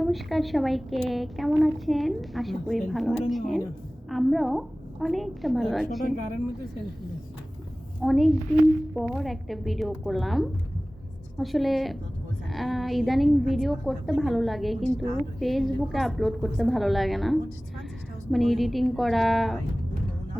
নমস্কার সবাইকে কেমন আছেন? আশা করি ভালো আছেন। আমরাও অনেকটা ভালো আছি। অনেক দিন পর একটা ভিডিও করলাম। আসলে ইদানিং ভিডিও করতে ভালো লাগে কিন্তু ফেসবুকে আপলোড করতে ভালো লাগে না। মানে এডিটিং করা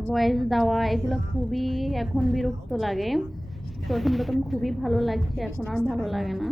ভয়েস দেওয়া এগুলো খুবই এখন বিরক্ত লাগে। প্রথম প্রথম খুবই ভালো লাগছে, এখন আর ভালো লাগে না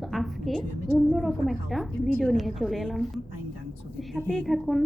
তো আজকে অন্যরকম একটা ভিডিও নিয়ে চলে এলাম সাথেই থাকুন.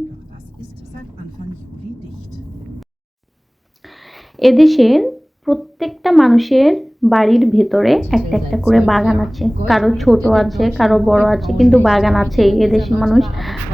এদেশের প্রত্যেকটা মানুষের বাড়ির ভেতরে একটা একটা করে বাগান আছে। কারও ছোট আছে কারও বড় আছে কিন্তু বাগান আছে। এদেশের মানুষ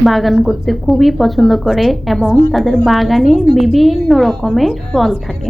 বাগান করতে খুবই পছন্দ করে এবং তাদের বাগানে বিভিন্ন রকমের ফল থাকে।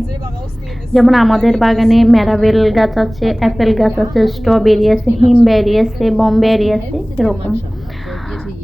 যেমন আমাদের বাগানে ম্যারাবেল গাছ আছে অ্যাপেল গাছ আছে স্ট্রবেরি আছে হিমবেরি আছে বমবেরি আছে এরকম।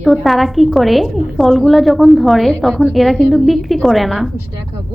তো তারা কি করে? ফলগুলো যখন ধরে, তখন এরা কিন্তু বিক্রি করে না।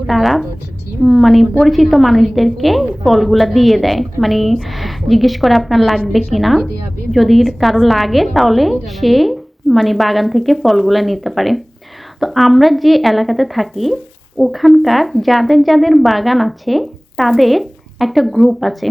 তারা মানে পরিচিত মানুষদেরকে ফলগুলা দিয়ে দেয়। মানে জিজ্ঞেস করে আপনার লাগবে কিনা। যদি কারও লাগে, তাহলে সে মানে বাগান থেকে ফলগুলা নিতে পারে। তো আমরা যে এলাকাতে থাকি, ওখানকার যাদের যাদের বাগান আছে, তাদের একটা গ্রুপ আছে।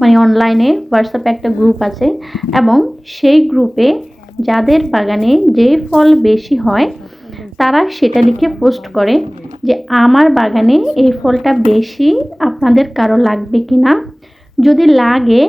মানে অনলাইনে, হোয়াটসঅ্যাপে একটা গ্রুপ আছে। এবং সেই গ্রুপে যাদের বাগানে যে ফল বেশি হয়, তারা সেটা লিখে পোস্ট করে যে, আমার বাগানে এই ফলটা বেশি, আপনাদের কারও লাগবে কি না? যদি লাগে,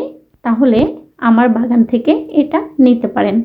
তাহলে আমার বাগান থেকে এটা নিতে পারেন।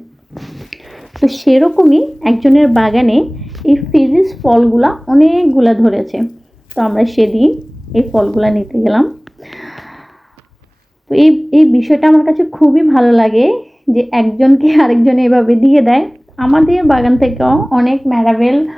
তো সেরকমই একজনের বাগানে এই ফিজিস ফলগুলা অনেকগুলা ধরেছে। তো আমরা সেদিন এই ফলগুলা নিতে গেলাম। তো এই এই বিষয়টা আমার কাছে খুবই ভালো লাগে। যে একজনকে আরেকজন এভাবে দিয়ে দেয়। আমাদের বাগান থেকেও অনেক ম্যারাবেল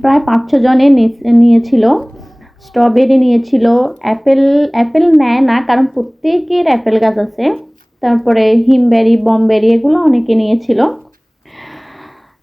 প্রায় পাঁচ ছ জনে নি- নিয়েছিল। স্ট্রবেরি নিয়েছিল, অ্যাপেল অ্যাপেল নেয় না, কারণ প্রত্যেকের অ্যাপেল গাছ আছে। তারপরে হিমবেরি বমবেরি এগুলো অনেকে নিয়েছিল।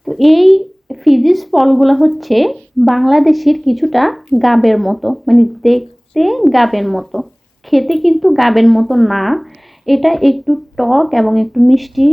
তো এই ফিজিস ফলগুলো হচ্ছে বাংলাদেশের কিছুটা গাবের মতো মানে দেখতে গাবের মতো। খেতে কিন্তু গাবের মতো না এটা একটু টক এবং একটু মিষ্টি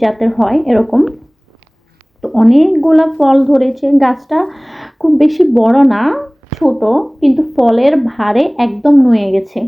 জাতের হয় এরকম। তো অনেকগুলা ফল ধরেছে। গাছটা খুব বেশি বড় না, ছোট, কিন্তু ফলের ভারে একদম নুয়ে গেছে।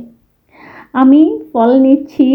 আমি ফল নিচ্ছি,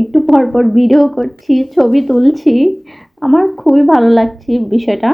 একটু পর পর ভিডিও করছি, ছবি তুলছি। আমার খুবই ভালো লাগছে বিষয়টা।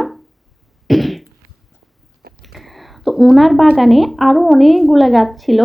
তো ওনার বাগানে আরও অনেকগুলো গাছ ছিল।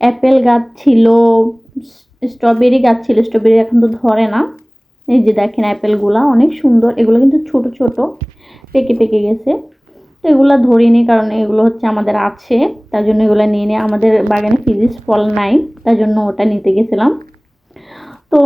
অ্যাপেল গাছ ছিল স্ট্রবেরি গাছ ছিল, স্ট্রবেরি এখন তো ধরে না। এই যে দেখেন অ্যাপেলগুলা, অনেক সুন্দর। এগুলো কিন্তু ছোট ছোট, পেকে পেকে গেছে। তো এগুলো ধরিনি কারণ এগুলো হচ্ছে আমাদের আছে। তার জন্য এগুলো নিয়ে নিয়ে আমাদের বাগানে ফিজিস ফল নাই, তার জন্য ওটা নিতে গেছিলাম। তো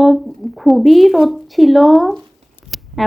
খুবই রোদ ছিল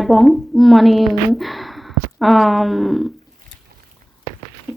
এবং মানে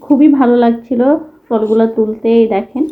খুবই ভালো লাগছিল ফলগুলো তুলতে দেখেন।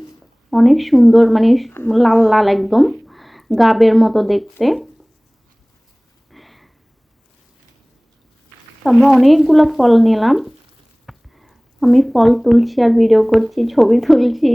অনেক সুন্দর মানে লাল লাল একদম, গাবের মতো দেখতে। আমরা অনেকগুলো ফল নিলাম। আমি ফল তুলছি আর ভিডিও করছি, ছবি তুলছি।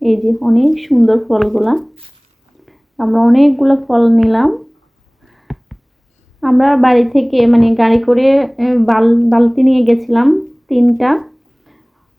এই যে অনেক সুন্দর ফলগুলা। আমরা অনেকগুলো ফল নিলাম। আমরা বাড়ি থেকে মানে গাড়ি করে বাল, বালতি নিয়ে গেছিলাম, তিনটা।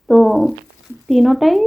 তো তিনোটাই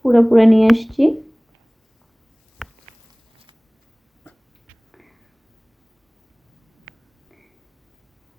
পুরো পুরো নিয়ে এসেছি।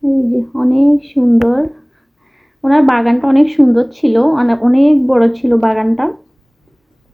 এই যে অনেক সুন্দর। ওনার বাগানটা অনেক সুন্দর ছিল অনেক বড় ছিল বাগানটা।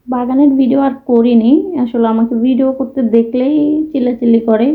বাগানের ভিডিও আর করিনি, আসলে আমাকে ভিডিও করতে দেখলেই চিল্লাচিল্লি করে,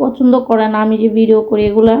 পছন্দ করে না আমি যে ভিডিও করি এগুলা।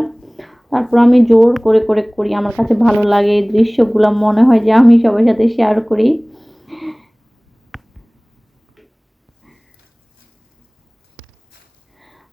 তারপর আমি জোর করে করে করি। আমার কাছে ভালো লাগে, এই দৃশ্যগুলো মনে হয় যে আমি সবার সাথে শেয়ার করি।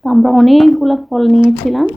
তো আমরা অনেকগুলো ফল নিয়েছিলাম।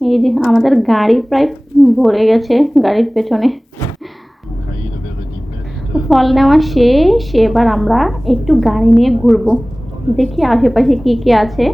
এই যে আমাদের গাড়ি প্রায় ভরে গেছে গাড়ির পেছনে। ফল নেওয়া শেষ, এবার আমরা একটু গাড়ি নিয়ে ঘুরবো। দেখি আশেপাশে কি কি আছে।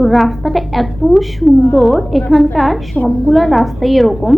তো রাস্তাটা এত সুন্দর, এখানকার সবগুলা রাস্তাই এরকম।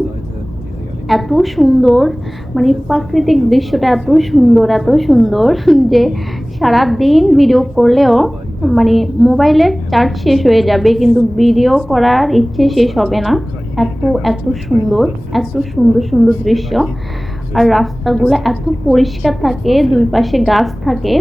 এত সুন্দর মানে প্রাকৃতিক দৃশ্যটা এত সুন্দর এত সুন্দর যে সারা দিন ভিডিও করলেও মানে মোবাইলের চার্জ শেষ হয়ে যাবে, কিন্তু ভিডিও করার ইচ্ছে শেষ হবে না। এত এত সুন্দর এত সুন্দর সুন্দর দৃশ্য। আর রাস্তাগুলো এত পরিষ্কার থাকে, দুই পাশে গাছ থাকে।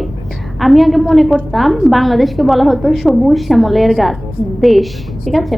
আমি আগে মনে করতাম বাংলাদেশকে বলা হতো সবুজ শ্যামলের গাছ, দেশ, ঠিক আছে?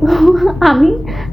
তো আমি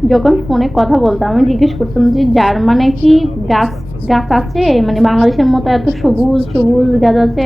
যখন ফোনে কথা বলতাম, আমি জিজ্ঞেস করতাম যে জার্মানে কি গাছ গাছ আছে? মানে বাংলাদেশের মতো এত সবুজ সবুজ গাছ আছে?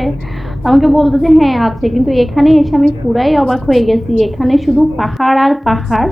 আমাকে বলতো যে হ্যাঁ আছে। কিন্তু এখানে এসে আমি পুরাই অবাক হয়ে গেছি। এখানে শুধু পাহাড় আর পাহাড়,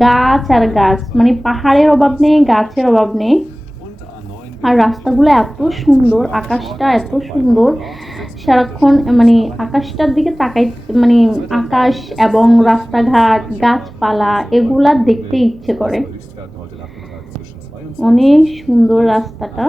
গাছ আর গাছ। মানে পাহাড়ের অভাব নেই, গাছের অভাব নেই। আর রাস্তাগুলো এত সুন্দর, আকাশটা এত সুন্দর। সারাক্ষণ মানে আকাশটার দিকে তাকাই মানে আকাশ এবং রাস্তাঘাট, গাছপালা, এগুলা দেখতে ইচ্ছে করে। অনেক সুন্দর রাস্তাটা,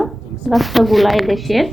রাস্তাগুলা এদেশের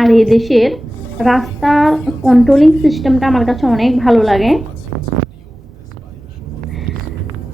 আর এদেশের রাস্তার কন্ট্রোলিং সিস্টেমটা আমার কাছে অনেক ভালো লাগে।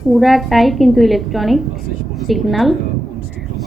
পুরাটাই কিন্তু ইলেকট্রনিক সিগন্যাল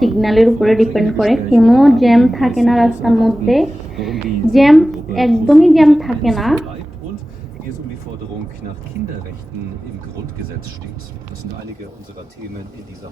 সিগন্যালের উপরে ডিপেন্ড করে কোনো জ্যাম থাকে না রাস্তার মধ্যে জ্যাম একদমই জ্যাম থাকে না es um die Forderung nach Kinderrechten im Grundgesetz steht. Das sind einige unserer Themen in dieser